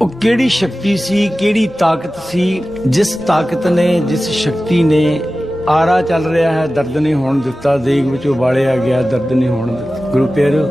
ਉਹ ਕਿਹੜੀ ਸ਼ਕਤੀ ਸੀ, ਕਿਹੜੀ ਤਾਕਤ ਸੀ, ਜਿਸ ਤਾਕਤ ਨੇ, ਜਿਸ ਸ਼ਕਤੀ ਨੇ ਆਰਾ ਚੱਲ ਰਿਹਾ ਹੈ, ਦਰਦ ਨਹੀਂ ਹੋਣ ਦਿੱਤਾ, ਦੇਗ ਵਿੱਚ ਉਬਾਲਿਆ ਗਿਆ, ਦਰਦ ਨਹੀਂ ਹੋਣ ਦਿੱਤਾ। ਗੁਰੂ ਪਿਆਰਿਓ,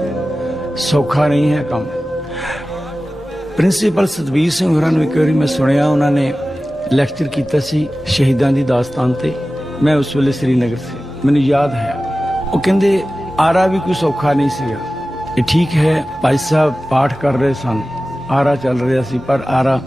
ਸੌਖਾ ਨਹੀਂ ਹੈ ਕੰਮ। ਪ੍ਰਿੰਸੀਪਲ ਸਤਬੀਰ ਸਿੰਘ ਹੋਰਾਂ ਨੂੰ ਇੱਕ ਵਾਰੀ ਮੈਂ ਸੁਣਿਆ, ਉਹਨਾਂ ਨੇ ਲੈਕਚਰ ਕੀਤਾ ਸੀ ਸ਼ਹੀਦਾਂ ਦੀ ਦਾਸਤਾਨ ਤੇ। ਮੈਂ ਉਸ ਵੇਲੇ ਸ੍ਰੀਨਗਰ ਸੀ। ਮੈਨੂੰ ਯਾਦ ਹੈ। ਉਹ ਕਹਿੰਦੇ, ਆਰਾ ਵੀ ਕੋਈ ਸੌਖਾ ਨਹੀਂ ਸੀਗਾ। ਇਹ ਠੀਕ ਹੈ, ਭਾਈ ਸਾਹਿਬ ਪਾਠ ਕਰ ਰਹੇ ਸਨ। ਆਰਾ ਚੱਲ ਰਿਹਾ ਸੀ, ਪਰ ਆਰਾ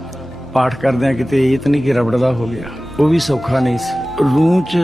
ਪਾਠ ਕਰਦਿਆਂ ਕਿਤੇ, ਇਹ ਤਾਂ ਨਹੀਂ ਕਿ ਰਬੜਦਾ ਹੋ ਗਿਆ। ਉਹ ਵੀ ਸੌਖਾ ਨਹੀਂ ਸੀ। ਰੂਹ 'ਚ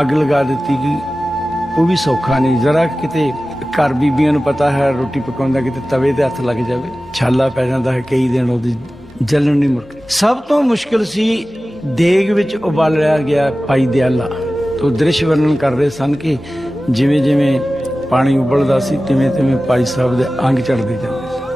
ਅੱਗ ਲਗਾ ਦਿੱਤੀ ਗਈ। ਉਹ ਵੀ ਸੌਖਾ ਨਹੀਂ। ਜ਼ਰਾ ਕਿਤੇ ਘਰ ਬੀਬੀਆਂ ਨੂੰ ਪਤਾ ਹੈ, ਰੋਟੀ ਪਕਾਉਂਦਾ ਕਿਤੇ ਤਵੇ ਤੇ ਹੱਥ ਲੱਗ ਜਾਵੇ, ਛਾਲਾ ਪੈ ਜਾਂਦਾ ਹੈ, ਕਈ ਦਿਨ ਉਹਦੀ ਜਲਣ ਨਹੀਂ ਮੁਰਕ ਸਭ ਤੋਂ ਮੁਸ਼ਕਲ ਸੀ ਦੇਗ ਵਿੱਚ ਉਬਾਲਿਆ ਗਿਆ ਪਾਈ ਦਿਆਲਾ। ਤੋਂ ਦ੍ਰਿਸ਼ ਵਰਣਨ ਕਰ ਰਹੇ ਸਨ ਕਿ ਜਿਵੇਂ ਜਿਵੇਂ ਪਾਣੀ ਉਬਲਦਾ ਸੀ ਤਿਵੇਂ ਤਿਵੇਂ ਭਾਈ ਸਾਹਿਬ ਦੇ ਅੰਗ ਚੜਦੇ ਜਾਂਦੇ ਸੀ।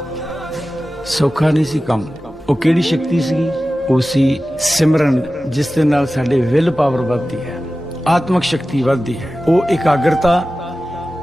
ਸੌਖਾ ਨਹੀਂ ਸੀ ਕੰਮ। ਉਹ ਕਿਹੜੀ ਸ਼ਕਤੀ ਸੀ ਉਹ ਸੀ ਸਿਮਰਨ, ਜਿਸ ਦੇ ਨਾਲ ਸਾਡੇ ਵਿਲ ਪਾਵਰ ਵੱਧਦੀ ਹੈ, ਆਤਮਿਕ ਸ਼ਕਤੀ ਵੱਧਦੀ ਹੈ। ਉਹ ਇਕਾਗਰਤਾ,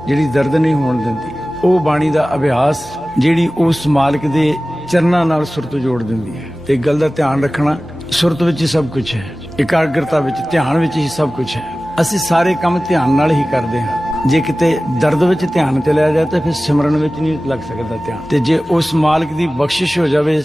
ਜਿਹੜੀ ਦਰਦ ਨਹੀਂ ਹੋਣ ਦਿੰਦੀ, ਉਹ ਬਾਣੀ ਦਾ ਅਭਿਆਸ, ਜਿਹੜੀ ਉਸ ਮਾਲਕ ਦੇ ਚਰਨਾਂ ਨਾਲ ਸੁਰਤ ਜੋੜ ਦਿੰਦੀ ਹੈ। ਤੇ ਗੱਲ ਦਾ ਧਿਆਨ ਰੱਖਣਾ, ਸੁਰਤ ਵਿੱਚ ਹੀ ਸਭ ਕੁਝ ਹੈ। ਇਕਾਗਰਤਾ ਵਿੱਚ, ਧਿਆਨ ਵਿੱਚ ਹੀ ਸਭ ਕੁਝ ਹੈ। ਅਸੀਂ ਸਾਰੇ ਕੰਮ ਧਿਆਨ ਨਾਲ ਹੀ ਕਰਦੇ ਹਾਂ। ਜੇ ਕਿਤੇ ਦਰਦ ਵਿੱਚ ਧਿਆਨ ਚਲਿਆ ਜਾਏ ਤਾਂ ਫਿਰ ਸਿਮਰਨ ਵਿੱਚ ਨਹੀਂ ਲੱਗ ਸਕਦਾ ਧਿਆਨ। ਤੇ ਜੇ ਉਸ ਮਾਲਕ ਦੀ ਬਖਸ਼ਿਸ਼ ਹੋ ਜਾਵੇ,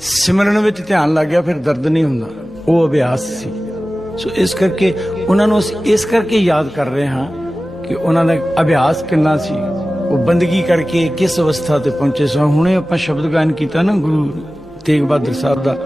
ਸਿਮਰਨ ਵਿੱਚ ਧਿਆਨ ਲੱਗ ਗਿਆ, ਫਿਰ ਦਰਦ ਨਹੀਂ ਹੁੰਦਾ। ਉਹ ਅਭਿਆਸ ਸੀ। ਸੋ ਇਸ ਕਰਕੇ ਉਹਨਾਂ ਨੂੰ ਇਸ ਕਰਕੇ ਯਾਦ ਕਰ ਰਹੇ ਹਾਂ ਕਿ ਉਹਨਾਂ ਦਾ ਅਭਿਆਸ ਕਿੰਨਾ ਸੀ। ਉਹ ਬੰਦਗੀ ਕਰਕੇ ਕਿਸ ਅਵਸਥਾ ਤੇ ਪਹੁੰਚੇ ਸੋ ਹੁਣੇ ਆਪਾਂ ਸ਼ਬਦ ਗਾਇਨ ਕੀਤਾ ਨਾ ਗੁਰੂ ਤੇਗ ਬਹਾਦਰ ਸਾਹਿਬ ਦਾ।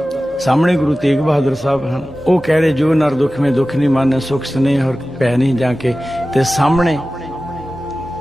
ਸਾਹਮਣੇ ਗੁਰੂ ਤੇਗ ਬਹਾਦਰ ਸਾਹਿਬ ਹਨ। ਉਹ ਕਹਿ ਰਹੇ, ਜੋ ਨਰ ਦੁੱਖ ਮੇ ਦੁੱਖ ਨਹੀਂ ਮਾਨੇ, ਸੁਖ ਸਨੇ ਔਰ ਪੈ ਨਹੀਂ ਜਾ ਕੇ ਤੇ ਸਾਹਮਣੇ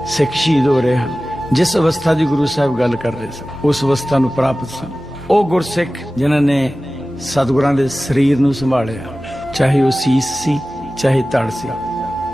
ਸਿੱਖ ਸ਼ਹੀਦ ਹੋ ਰਹੇ ਹਨ। ਜਿਸ ਅਵਸਥਾ ਦੀ ਗੁਰੂ ਸਾਹਿਬ ਗੱਲ ਕਰ ਰਹੇ ਸਨ, ਉਸ ਅਵਸਥਾ ਨੂੰ ਪ੍ਰਾਪਤ ਸਨ। ਉਹ ਗੁਰਸਿੱਖ ਜਿਨ੍ਹਾਂ ਨੇ ਸਤਿਗੁਰਾਂ ਦੇ ਸਰੀਰ ਨੂੰ ਸੰਭਾਲਿਆ, ਚਾਹੇ ਉਹ ਸੀਸ ਸੀ, ਚਾਹੇ ਧੜ ਸੀ,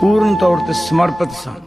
ਪੂਰਨ ਤੌਰ ਤੇ ਸਮਰਪਿਤ ਸਨ।